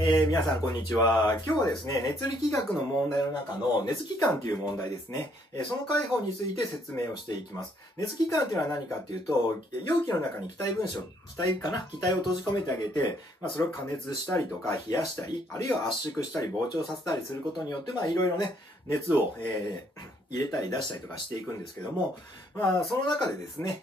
えー、皆さんこんにちは。今日はですね、熱力学の問題の中の熱機関という問題ですね。えー、その解放について説明をしていきます。熱機関というのは何かっていうと、容器の中に気体分子を、気体かな？気体を閉じ込めてあげて、まあそれを加熱したりとか冷やしたり、あるいは圧縮したり膨張させたりすることによって、まあいろいろね、熱を、えー、入れたり出したりとかしていくんですけども、まあその中でですね、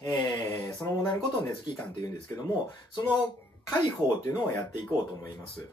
えー、その問題のことを熱機関と言うんですけども、その解放っていうのをやっていこうと思います。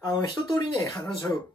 あの、一通りね、話を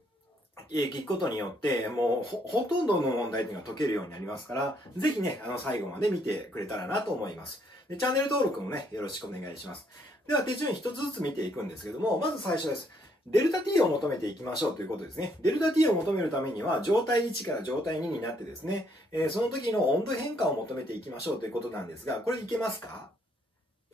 聞くことによって、もうほ、とんどの問題っていうのが解けるようになりますから、ぜひね、あの、最後まで見てくれたらなと思います。で、チャンネル登録もね、よろしくお願いします。では、手順一つずつ見ていくんですけども、まず最初です。デルタ t を求めていきましょうということですね。デルタ t を求めるためには、状態1から状態2になってですね、えー、その時の温度変化を求めていきましょうということなんですが、これいけますか？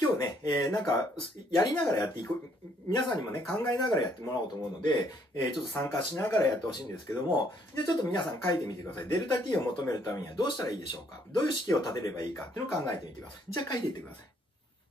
今日ね、えー、なんか、やりながらやっていく、皆さんにもね、考えながらやってもらおうと思うので、えー、ちょっと参加しながらやってほしいんですけども、じゃあちょっと皆さん書いてみてください。デルタ t を求めるためにはどうしたらいいでしょうか？どういう式を立てればいいかっていうのを考えてみてください。じゃあ書いていってください。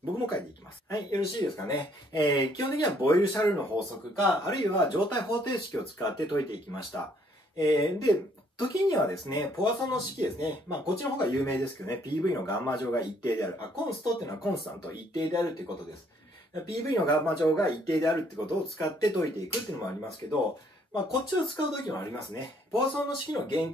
僕も書いていきます。はい、よろしいですかね？えー、基本的にはボイルシャルの法則か、あるいは状態方程式を使って解いていきました。えー、で、時にはですね、ポアソンの式ですね。まあ、こっちの方が有名ですけどね、PV のガンマ乗が一定である。あ、コンストっていうのはコンスタント、一定であるっていうことです。PV のガンマ乗が一定であるってことを使って解いていくっていうのもありますけど、まあ、こっちを使う時もありますね。ポアソンの式の原型っ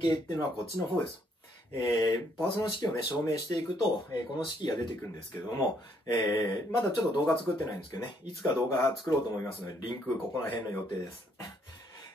ていうのはこっちの方です。えー、ポアソンの式をね、証明していくと、えー、この式が出てくるんですけども、えー、まだちょっと動画作ってないんですけどね、いつか動画作ろうと思いますので、リンクここら辺の予定です。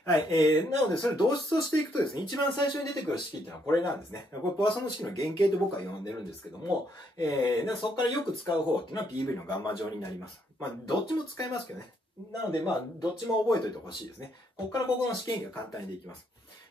はい。えー、なので、それ導出をしていくとですね、一番最初に出てくる式っていうのはこれなんですね。これ、ポワソンの式の原型と僕は呼んでるんですけども、えー、そこからよく使う方っていうのは PV のガンマ乗になります。まあ、どっちも使えますけどね。なので、まあ、どっちも覚えておいてほしいですね。ここからここの試験が簡単にできます。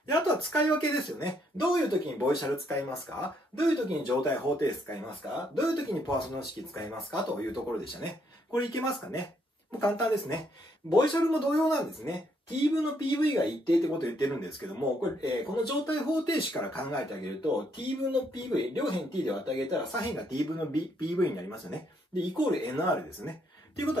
で、あとは使い分けですよね。どういう時にボイシャル使いますか？どういう時に状態方程式使いますか？どういう時にポワソンの式使いますか？というところでしたね。これいけますかね？もう簡単ですね。ボイシャルも同様なんですね。T 分の PV が一定ってことを言ってるんですけども、これ、えー、この状態方程式から考えてあげると、t 分の PV、両辺 t で割ってあげたら、左辺が t 分の、B、PV になりますよね。で、イコール NR ですね。っていうこと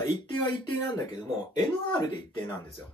は一定は一定なんだけども、NR で一定なんですよ。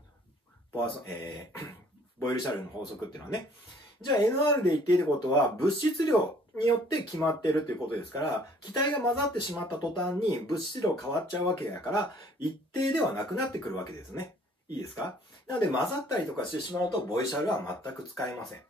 ポアソ、えー、ボイルシャルの法則っていうのはね。じゃあ NR で一定ってことは、物質量によって決まってるっていうことですから、気体が混ざってしまった途端に物質量変わっちゃうわけだから、一定ではなくなってくるわけですね。いいですか？なので混ざったりとかしてしまうと、ボイシャルは全く使えません。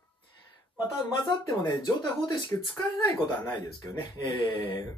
また混ざってもね、状態方程式使えないことはないですけどね、え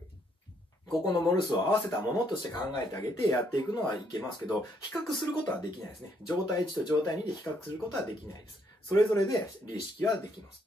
ー、ここのモル数を合わせたものとして考えてあげてやっていくのはいけますけど、比較することはできないですね。状態1と状態2で比較することはできないです。それぞれで理式はできます。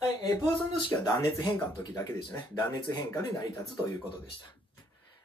はい、えー、ポアソンの式は断熱変化の時だけでしたね。断熱変化で成り立つということでした。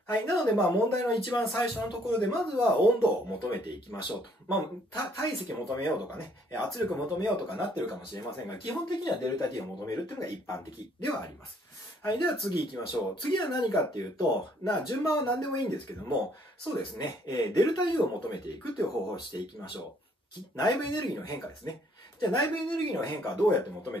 はい。なので、まあ、問題の一番最初のところで、まずは温度を求めていきましょうと。まあ、体積求めようとかね、圧力求めようとかなってるかもしれませんが、基本的にはデルタ T を求めるっていうのが一般的ではあります。はい。では次行きましょう。次は何かっていうと、な、順番は何でもいいんですけども、そうですね、えー、デルタ U を求めていくという方法をしていきましょう。内部エネルギーの変化ですね。じゃあ内部エネルギーの変化はどうやって求め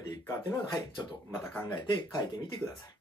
ていくかっていうのは、はい、ちょっとまた考えて書いてみてください。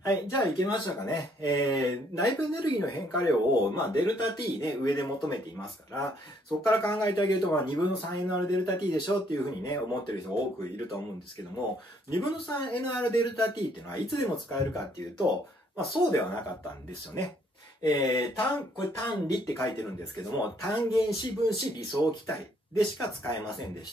はい。じゃあ、いけましたかね。えー、内部エネルギーの変化量を、まあ、デルタ T ね、上で求めていますから、そこから考えてあげると、まあ、2分の 3NR デルタ T でしょっていうふうにね、思ってる人多くいると思うんですけども、2分の 3NR デルタ T っていうのはいつでも使えるかっていうと、まあ、そうではなかったんですよね。えー、単、これ単理って書いてるんですけども、単原子分子理想気体でしか使えませんでし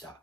た。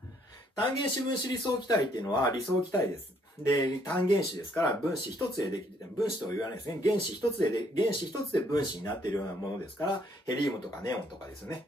単原子分子理想気体っていうのは理想気体です。で、単原子ですから、分子一つでできて、分子とは言わないですね。原子一つでで、原子一つで分子になっているようなものですから、ヘリウムとかネオンとかですね。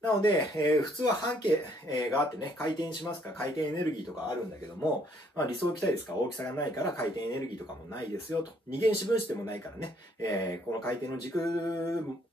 なので、えー、普通は半径、があってね、回転しますから回転エネルギーとかあるんだけども、まあ理想気体ですから大きさがないから回転エネルギーとかもないですよと。二原子分子でもないからね、えー、この回転の軸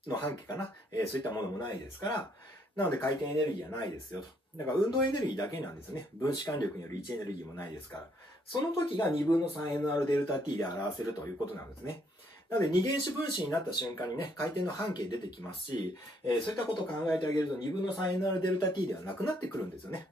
の半径かな、えそういったものもないですから、なので回転エネルギーはないですよと。だから運動エネルギーだけなんですよね。分子間力による位置エネルギーもないですから。その時が2分の 3NR デルタ T で表せるということなんですね。なので、二原子分子になった瞬間にね、回転の半径出てきますし、えー、そういったことを考えてあげると2分の 3NR デルタ T ではなくなってくるんですよね。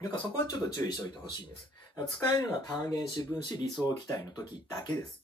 だからそこはちょっと注意しておいてほしいんです。使えるのは単原子分子理想気体の時だけです。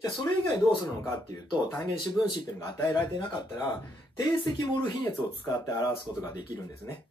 じゃあそれ以外どうするのかっていうと、単元子分子っていうのが与えられてなかったら、定積モル比熱を使って表すことができるんですね。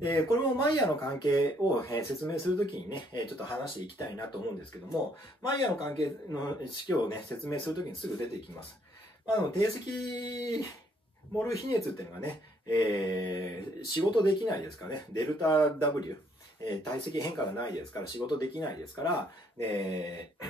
えこれもマイヤーの関係を、え説明するときにね、えちょっと話していきたいなと思うんですけども、マイヤーの関係の式をね、説明するときにすぐ出てきます。あ、の定積モル比熱っていうのがね、えー、仕事できないですかね、デルタ W、えー、体積変化がないですから仕事できないですから、えー、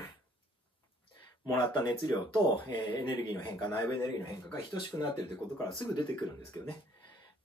もらった熱量と、えー、エネルギーの変化、内部エネルギーの変化が等しくなっているということからすぐ出てくるんですけどね。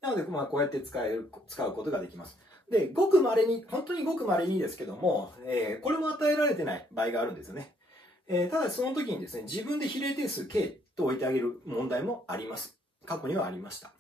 なので、まあ、こうやって使える、使うことができます。で、ごく稀に、本当にごく稀にですけども、えー、これも与えられてない場合があるんですよね。えー、ただその時にですね、自分で比例定数 K と置いてあげる問題もあります。過去にはありました。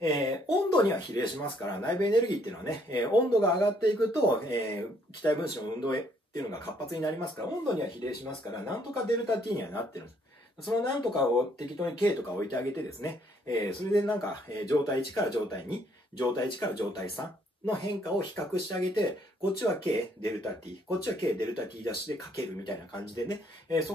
えー、温度には比例しますから、内部エネルギーっていうのはね、えー、温度が上がっていくと、えー、気体分子の運動へっていうのが活発になりますから、温度には比例しますから、なんとかデルタ T にはなってるんです。その何とかを適当に K とか置いてあげてですね、えー、それでなんか、えー、状態1から状態2、状態1から状態3の変化を比較してあげて、こっちは K デルタ T、こっちは K デルタ T ダッシュでかけるみたいな感じでね、えー、そ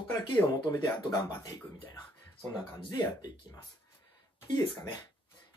こから K を求めてあと頑張っていくみたいな、そんな感じでやっていきます。いいですかね？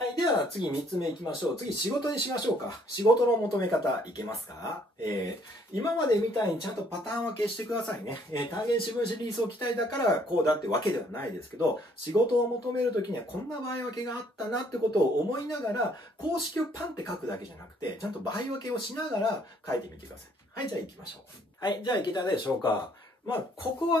はい。では次3つ目いきましょう。次仕事にしましょうか。仕事の求め方いけますか？えー、今までみたいにちゃんとパターン分けしてくださいね。えー、単元子分子理想期待だからこうだってわけではないですけど、仕事を求めるときにはこんな場合分けがあったなってことを思いながら、公式をパンって書くだけじゃなくて、ちゃんと場合分けをしながら書いてみてください。はい、じゃあ行きましょう。はい、じゃあいけたでしょうか。まあ、ここは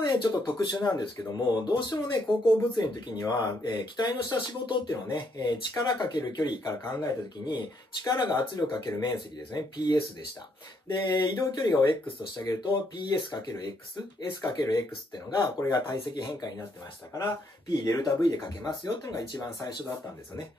ね、ちょっと特殊なんですけども、どうしてもね、高校物理の時には、えー、機体の下仕事っていうのをね、えー、力かける距離から考えた時に、力が圧力かける面積ですね、PS でした。で、移動距離を X としてあげると、PS かける X、S かける X っていうのが、これが体積変化になってましたから、P デルタ V でかけますよっていうのが一番最初だったんですよね。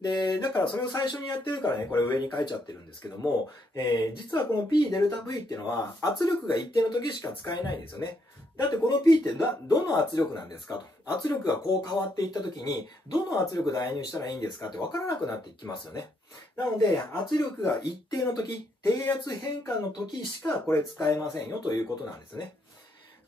で、だからそれを最初にやってるからね、これ上に書いちゃってるんですけども、えー、実はこの P デルタ V っていうのは圧力が一定の時しか使えないんですよね。だってこの P ってどの圧力なんですかと。圧力がこう変わっていった時に、どの圧力代入したらいいんですかって分からなくなっていきますよね。なので、圧力が一定の時、低圧変換の時しかこれ使えませんよということなんですね。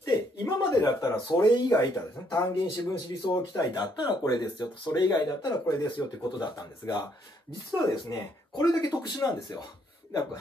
で、今までだったらそれ以外だですね、単元子分子理想気体だったらこれですよと、それ以外だったらこれですよってことだったんですが、実はですね、これだけ特殊なんですよ。だから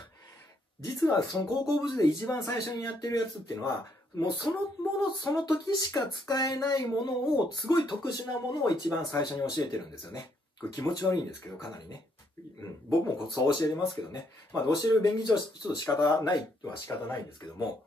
実はその高校物理で一番最初にやってるやつっていうのは、もうそのもの、その時しか使えないものを、すごい特殊なものを一番最初に教えてるんですよね。これ気持ち悪いんですけど、かなりね。うん、僕もそう教えてますけどね。まあ、教える便宜上、ちょっと仕方ないは仕方ないんですけども、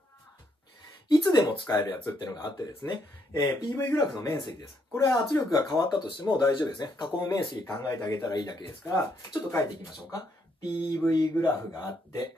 いつでも使えるやつっていうのがあってですね、えー、PV グラフの面積です。これは圧力が変わったとしても大丈夫ですね。加工面積考えてあげたらいいだけですから、ちょっと書いていきましょうか。PV グラフがあって、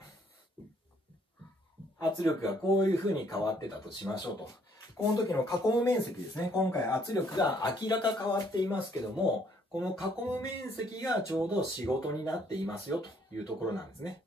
圧力がこういう風に変わってたとしましょうと。この時の囲む面積ですね。今回圧力が明らか変わっていますけども、この囲む面積がちょうど仕事になっていますよというところなんですね。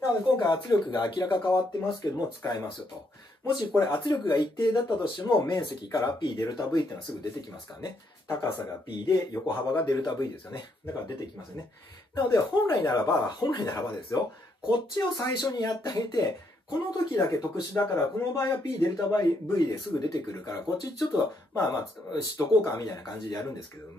なので今回圧力が明らか変わってますけども使えますよと。もしこれ圧力が一定だったとしても面積から P デルタ V っていうのはすぐ出てきますからね。高さが P で横幅がデルタ V ですよね。だから出てきますよね。なので本来ならば、本来ならばですよ。こっちを最初にやってあげて、この時だけ特殊だから、この場合は P デルタ V ですぐ出てくるから、こっちちょっと、まあまあ、しとこうかみたいな感じでやるんですけども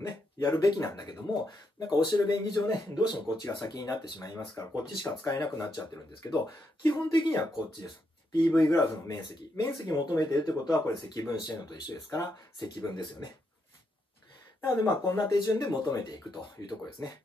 ね、やるべきなんだけども、なんか教える便宜上ね、どうしてもこっちが先になってしまいますから、こっちしか使えなくなっちゃってるんですけど、基本的にはこっちです。PV グラフの面積。面積求めてるってことは、これ積分してるのと一緒ですから、積分ですよね。なので、まあ、こんな手順で求めていくというところですね。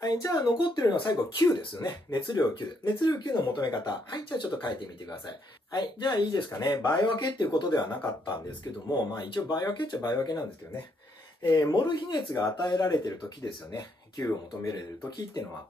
はい、じゃあ残ってるのは最後 Q ですよね。熱量 Q。熱量 Q の求め方。はい、じゃあちょっと書いてみてください。はい、じゃあいいですかね。倍分けっていうことではなかったんですけども、まあ一応倍分けっちゃ倍分けなんですけどね。えー、モル比熱が与えられてる時ですよね。Q を求められる時っていうのは。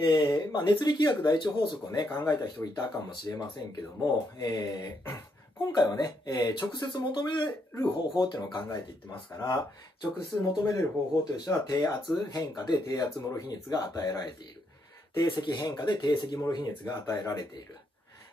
えー、まあ熱力学第一法則をね、考えた人いたかもしれませんけども、えー 今回はね、えー、直接求める方法っていうのを考えていってますから、直接求めれる方法としては、低圧変化で低圧モル比熱が与えられている。低積変化で低積モル比熱が与えられている。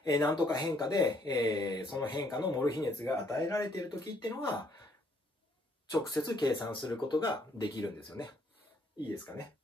えー、なんとか変化で、えー、その変化のモル比熱が与えられている時っていうのは、直接計算することができるんですよね。いいですかね？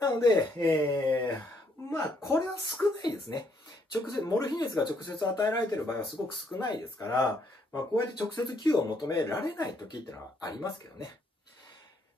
なので、えー、まあ、これは少ないですね。直接、モルヒ熱が直接与えられている場合はすごく少ないですから、まあ、こうやって直接 Q を求められない時ってのはありますけどね。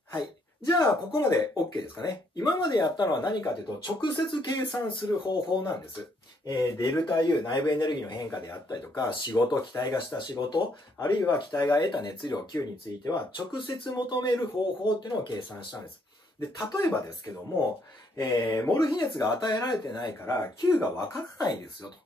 はい。じゃあ、ここまで OK ですかね。今までやったのは何かというと、直接計算する方法なんです。えー、デルタ U、内部エネルギーの変化であったりとか、仕事、機体がした仕事、あるいは機体が得た熱量 Q については、直接求める方法っていうのを計算したんです。で、例えばですけども、えー、モル比熱が与えられてないから、Q がわからないですよと。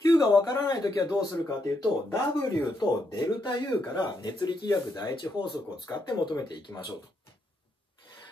Q がわからないときはどうするかというと、W とデルタ U から熱力学第一法則を使って求めていきましょうと。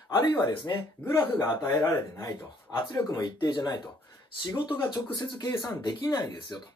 あるいはですね、グラフが与えられてないと。圧力も一定じゃないと。仕事が直接計算できないですよと。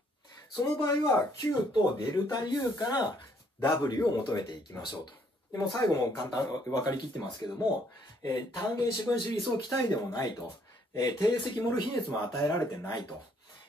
その場合は Q とデルタ U から W を求めていきましょうと。でも最後も簡単、分かりきってますけども、えー、単元子分子理想気体でもないと。えー、定積モル比熱も与えられてないと。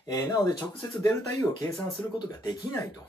えー、なので直接デルタ U を計算することができないと。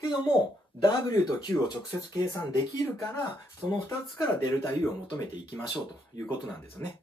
けども、W と Q を直接計算できるから、その2つからデルタ U を求めていきましょうということなんですよね。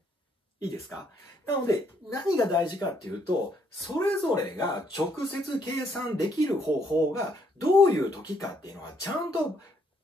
いいですか？なので、何が大事かっていうと、それぞれが直接計算できる方法がどういう時かっていうのはちゃんと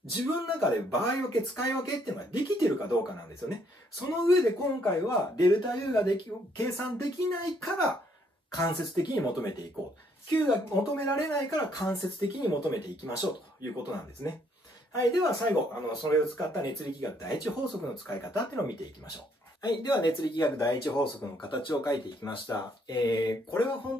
自分の中で場合分け、使い分けっていうのができてるかどうかなんですよね。その上で今回はデルタ U ができ、計算できないから間接的に求めていこう。Q が求められないから間接的に求めていきましょうということなんですね。はい。では最後、あの、それを使った熱力学第一法則の使い方っていうのを見ていきましょう。はい。では、熱力学第一法則の形を書いていきました。えー、これは本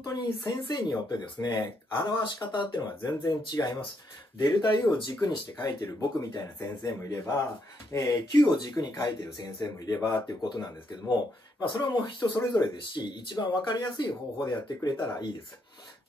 当に先生によってですね、表し方っていうのは全然違います。デルタ U を軸にして書いてる僕みたいな先生もいれば、えー、Q を軸に書いてる先生もいればっていうことなんですけども、まあ、それはもう人それぞれですし、一番わかりやすい方法でやってくれたらいいです。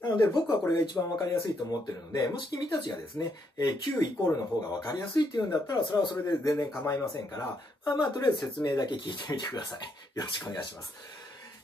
なので僕はこれが一番わかりやすいと思ってるので、もし君たちがですね、えー、Q イコールの方がわかりやすいっていうんだったら、それはそれで全然構いませんから、まあまあ、とりあえず説明だけ聞いてみてください。よろしくお願いします。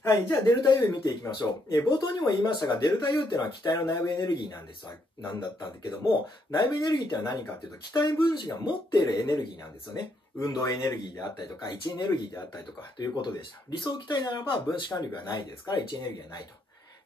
はい。じゃあ、デルタ U 見ていきましょう。えー、冒頭にも言いましたが、デルタ U っていうのは気体の内部エネルギーなんですわ、なんだったんだけども、内部エネルギーってのは何かっていうと、気体分子が持っているエネルギーなんですよね。運動エネルギーであったりとか、位置エネルギーであったりとか、ということでした。理想気体ならば分子間力がないですから、位置エネルギーがないと。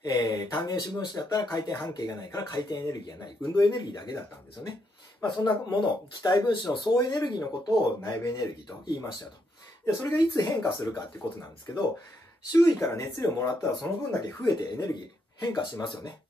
えー、単元子分子だったら回転半径がないから回転エネルギーがない。運動エネルギーだけだったんですよね。まあそんなもの、気体分子の総エネルギーのことを内部エネルギーと言いましたと。で、それがいつ変化するかっていうことなんですけど、周囲から熱量をもらったらその分だけ増えてエネルギー変化しますよね。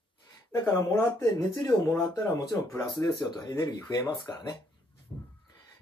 だからもらって、熱量をもらったらもちろんプラスですよとエネルギー増えますからね。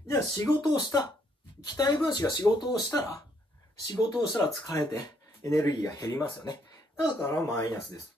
じゃあ仕事をした。気体分子が仕事をしたら、仕事をしたら疲れてエネルギーが減りますよね。だからマイナスです。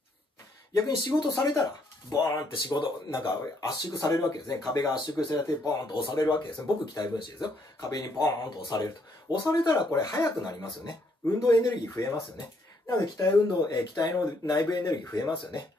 逆に仕事されたら、ボーンって仕事、なんか圧縮されるわけですね。壁が圧縮されてボーンと押されるわけですね。僕期待分子ですよ。壁にボーンと押されると。押されたらこれ速くなりますよね。運動エネルギー増えますよね。なので気体運動、えー、気体の内部エネルギー増えますよね。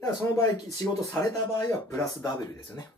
だからその場合、仕事された場合はプラス W ですよね。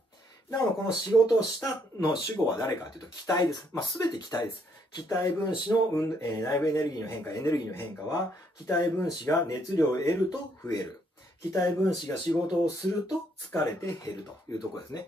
なのこの仕事をしたの主語は誰かというと気体です。まあ、全て気体です。気体分子の、えー、内部エネルギーの変化、エネルギーの変化は、気体分子が熱量を得ると増える。気体分子が仕事をすると疲れて減るというところですね。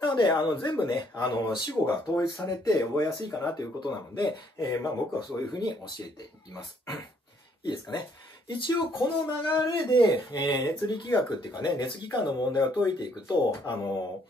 なので、あの、全部ね、あの、死語が統一されて覚えやすいかなということなので、えー、まあ僕はそういうふうに教えています。いいですかね。一応この流れで、えー、熱力学っていうかね、熱機関の問題を解いていくと、あの、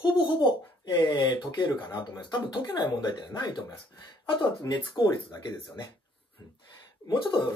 ほぼほぼ、えー、解けるかなと思います。多分解けない問題ってないと思います。あとは熱効率だけですよね。もうちょっと、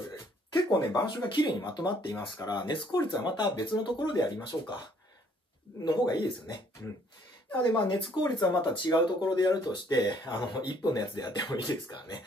結構ね、板書が綺麗にまとまっていますから、熱効率はまた別のところでやりましょうか。の方がいいですよね。うん。なので、まあ、熱効率はまた違うところでやるとして、あの、1分のやつでやってもいいですからね。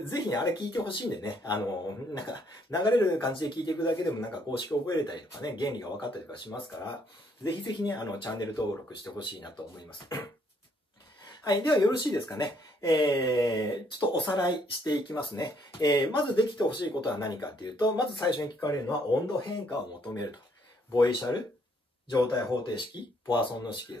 ぜひね、あれ聞いてほしいんでね、あの、なんか、流れる感じで聞いていくだけでもなんか公式覚えれたりとかね、原理が分かったりとかしますから、ぜひぜひね、あの、チャンネル登録してほしいなと思います。はい。ではよろしいですかね。えー、ちょっとおさらいしていきますね。えー、まずできてほしいことは何かっていうと、まず最初に聞かれるのは温度変化を求めると。ボイシャル、状態方程式、ポアソンの式で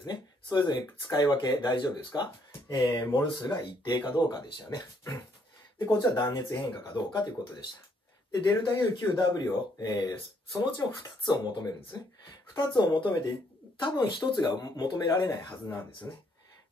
すね。それぞれ使い分け大丈夫ですか？えー、モル数が一定かどうかでしたよね。で、こっちは断熱変化かどうかということでした。で、デルタ UQW を、えー、そのうちの2つを求めるんですね。2つを求めて、多分1つが求められないはずなんですよね。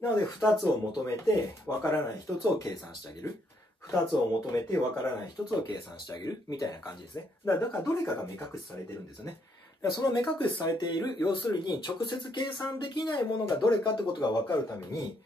なので、2つを求めて、わからない1つを計算してあげる。2つを求めて、わからない1つを計算してあげる。みたいな感じですね。だから、だからどれかが目隠しされてるんですよね。その目隠しされている、要するに直接計算できないものがどれかってことが分かるために、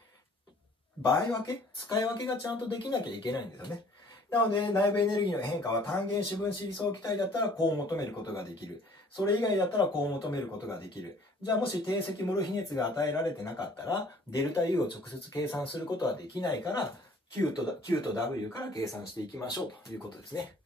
場合分け使い分けがちゃんとできなきゃいけないんですよね。なので、内部エネルギーの変化は単元子分子理想気体だったらこう求めることができる。それ以外だったらこう求めることができる。じゃあもし定積モル比熱が与えられてなかったら、デルタ U を直接計算することはできないから、Q と Q と W から計算していきましょうということですね。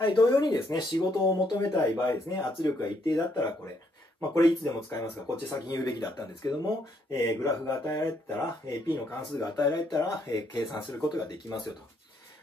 はい、同様にですね、仕事を求めたい場合ですね、圧力が一定だったらこれ。まあ、これいつでも使いますが、こっち先に言うべきだったんですけども、えー、グラフが与えられてたら、えー、P の関数が与えられてたら、えー、計算することができますよと。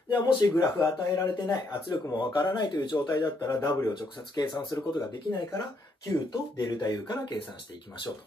じゃあもしグラフ与えられてない、圧力もわからないという状態だったら W を直接計算することができないから Q とデルタ U から計算していきましょうと。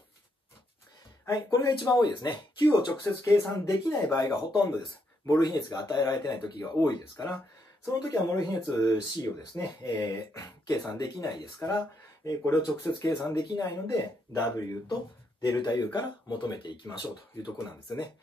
はい、これが一番多いですね。Q を直接計算できない場合がほとんどです。モル比熱が与えられてない時が多いですから、その時はモル比熱 C をですね、えー、計算できないですから、えー、これを直接計算できないので W とデルタ U から求めていきましょうというとこなんですよね。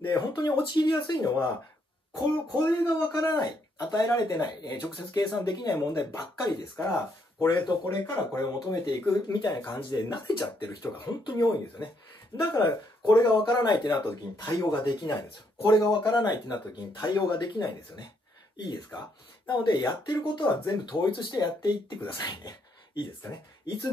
で、本当に陥りやすいのは、ここれがわからない、与えられてない、えー、直接計算できない問題ばっかりですから、これとこれからこれを求めていくみたいな感じで慣れちゃってる人が本当に多いんですよね。だから、これがわからないってなった時に対応ができないんですよ。これがわからないってなった時に対応ができないんですよね。いいですか？なので、やってることは全部統一してやっていってくださいね。いいですかね？いつ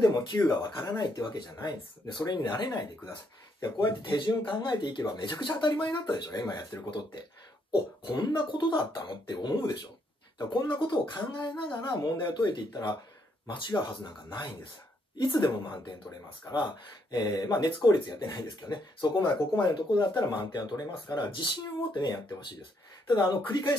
でも Q がわからないってわけじゃないんです。で、それに慣れないでください。こうやって手順考えていけばめちゃくちゃ当たり前になったでしょ？今やってることって。お、こんなことだったのって思うでしょ？だこんなことを考えながら問題を解いていったら、間違うはずなんかないんです。いつでも満点取れますから、えー、まあ熱効率やってないですけどね、そこまで、ここまでのところだったら満点は取れますから、自信を持ってね、やってほしいです。ただ、あの、繰り返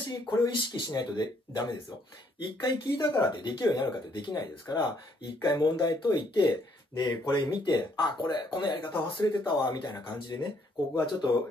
しこれを意識しないとで、ダメですよ。一回聞いたからってできるようになるかってできないですから、一回問題解いて、で、これ見て、あ、これ、このやり方忘れてたわ、みたいな感じでね、ここがちょっと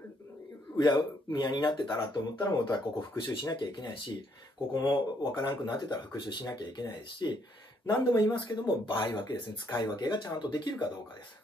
うやむやになってたらと思ったら、またここ復習しなきゃいけないし、ここもわからんくなってたら復習しなきゃいけないし、何度も言いますけども、場合分けですね。使い分けがちゃんとできるかどうかです。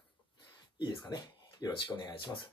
いいですかね？よろしくお願いします。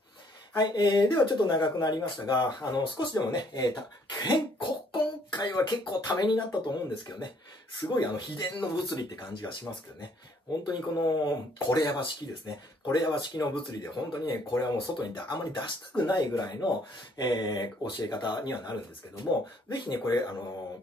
はい、えー、ではちょっと長くなりましたが、あの、少しでもね、えー、た、今回は結構ためになったと思うんですけどね、すごいあの、秘伝の物理って感じがしますけどね、本当にこの、これやば式ですね、これやば式の物理で本当にね、これはもう外にあまり出したくないぐらいの、えー、教え方にはなるんですけども、ぜひね、これ、あの、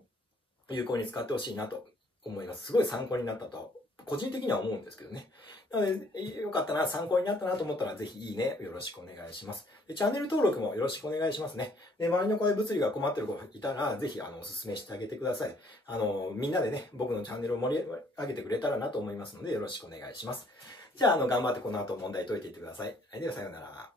有効に使ってほしいなと思います。すごい参考になったと、個人的には思うんですけどね。なので、よかったな、参考になったなと思ったら、ぜひいいね、よろしくお願いします。でチャンネル登録もよろしくお願いしますね。で、周りの声物理が困ってる子がいたら、ぜひ、あの、お勧めしてあげてください。あの、みんなでね、僕のチャンネルを盛り上げてくれたらなと思いますので、よろしくお願いします。じゃあ、あの、頑張ってこの後問題解いていってください。はい、では、さようなら。